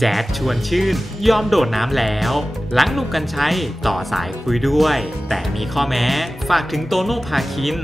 แจ๊ดชวนชื่น ยอมโดดน้ำแล้ว หลังหนุ่มกัญชัยต่อสายคุยด้วย แต่มีข้อแม้ฝากถึงโตโน่พาคิน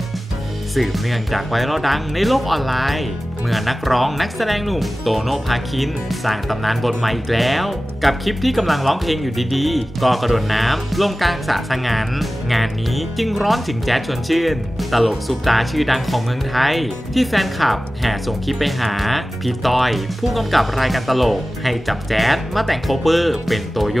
สืบเนื่องจากไวรัลดังในโลกออนไลน์ เมื่อนักร้องนักแสดงหนุ่มโตโน่พาคิน สร้างตำนานบทใหม่อีกแล้ว กับคลิปที่กำลังร้องเพลงอยู่ดีๆ ก็กระโดดน้ำลงกลางสระสงันงานนี้จึงร้อนถึงแจ๊ดชวนชื่น ตลกซุปตาชื่อดังของเมืองไทย ที่แฟนคลับแห่ส่งคลิปไปหาพี่ต้อย ผู้กำกับรายการตลก ให้จับแจ๊สมาแต่ง cover เป็นโตโน่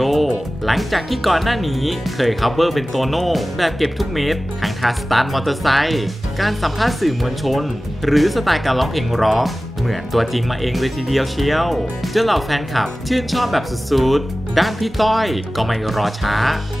หลังจากที่ก่อนหน้านี้เคย cover เป็นโตโน่แบบเก็บทุกเม็ดทั้งท่าสตาร์ตมอเตอร์ไซค์การสัมภาษณ์สื่อมวลชน หรือสไตล์การร้องเพลงร็อกเหมือนตัวจริงมาเองเลยทีเดียวเชียวจนเหล่าแฟนคลับชื่นชอบแบบสุดๆ ด้านพี่ต้อยก็ไม่รอช้า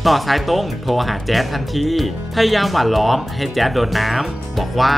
ต่อสายตรงโทรหาแจ๊สทันที พยายามหวานล้อมให้แจ๊ดโดนน้ำ บอกว่า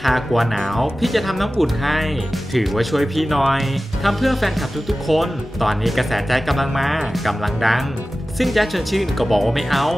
ถ้ากลัวหนาวพี่จะทำน้ำอุ่นให้ ถือว่าช่วยพี่หน่อยทำเพื่อแฟนคลับทุกๆ คน ตอนนี้กระแสใจกำลังมากำลังดัง ซึ่งแจ๊ดชวนชื่นก็บอกว่าไม่เอา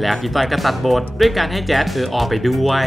แล้วพี่ต้อยก็ตัดบทด้วยการให้แจ๊ดเออออไปด้วย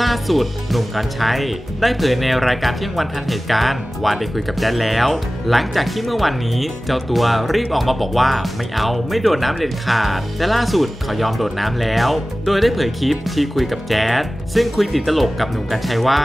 ล่าสุดหนุ่มกัญชัยได้เผยในรายการเที่ยงวันทันเหตุการณ์ว่าได้คุยกับแจ๊ดแล้ว หลังจากที่เมื่อวันนี้เจ้าตัวรีบออกมาบอกว่าไม่เอาไม่โดดน้ำเด็ดขาด แต่ล่าสุดเขายอมโดดน้ำแล้ว โดยได้เผยคลิปที่คุยกับแจ๊ดซึ่งคุยติดตลกกับหนุ่มกัญชัยว่า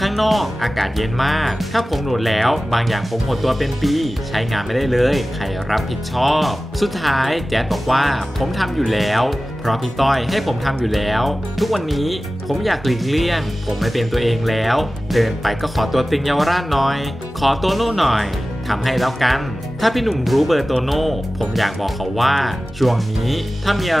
ข้างนอกอากาศเย็นมาก ถ้าผมโดดแล้วบางอย่างผมหดตัวเป็นปี ใช้งานไม่ได้เลย ใครรับผิดชอบ สุดท้ายแจ๊ดบอกว่าผมทำอยู่แล้ว เพราะพี่ต้อยให้ผมทำอยู่แล้ว ทุกวันนี้ผมอยากหลีกเลี่ยง ผมไม่เป็นตัวเองแล้ว เดินไปก็ขอตัวติงเยาวราชหน่อย ขอตัวโน่หน่อยทำให้แล้วกัน ถ้าพี่หนุ่มรู้เบอร์โตโน่ ผมอยากบอกเขาว่า ช่วงนี้ถ้ามีอะ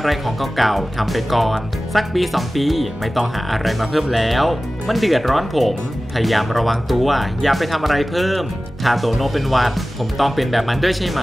ไรของเก่าๆทำไปก่อน สักปี 2 ปีไม่ต้องหาอะไรมาเพิ่มแล้ว มันเดือดร้อนผม พยายามระวังตัว อย่าไปทำอะไรเพิ่ม ถ้าโตโน่เป็นวัด ผมต้องเป็นแบบมันด้วยใช่ไหม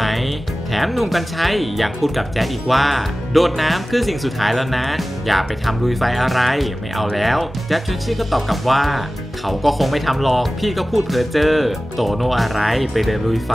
แถมหนุ่มกันชัยยังพูดกับแจ๊ดอีกว่า โดดน้ำคือสิ่งสุดท้ายแล้วนะ อย่าไปทำลุยไฟอะไรไม่เอาแล้ว แจ๊ดชวนชื่อก็ตอบกลับว่า เขาก็คงไม่ทำหรอก พี่ก็พูดเพ้อเจ้อโตโน่อะไรไปเดินลุยไฟ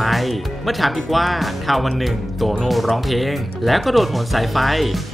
เมื่อถามอีกว่าถ้าวันหนึ่งโตโน่ร้องเพลง แล้วก็โดดโหนสายไฟ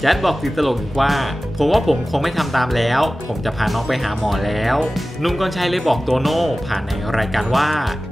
แจ๊ดบอกติดตลกอีกว่า ผมว่าผมคงไม่ทำตามแล้ว ผมจะพาน้องไปหาหมอแล้วนุ่มกอนชัยเลยบอกโตโน่ผ่านในรายการว่า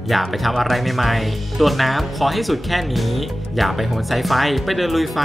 อย่าไปทำอะไรใหม่ๆโดดน้ำขอให้สุดแค่นี้ อย่าไปโหนสายไฟไปเดินลุยไฟ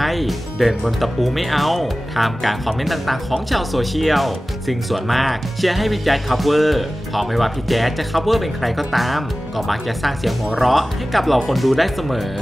เดินบนตะปูไม่เอาทำการคอมเมนต์ต่างๆ ของชาวโซเชียลซึ่งส่วนมากเชียร์ให้พี่แจ๊ส cover เพอไม่ว่าพี่แจ๊สจะ cover เป็นใครก็ตาม ก็มักจะสร้างเสียงหัวเราะให้กับเราคนดูได้เสมอ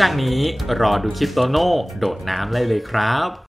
จากนี้รอดูคลิปโตโน่โดดน้ำเลยเลยครับ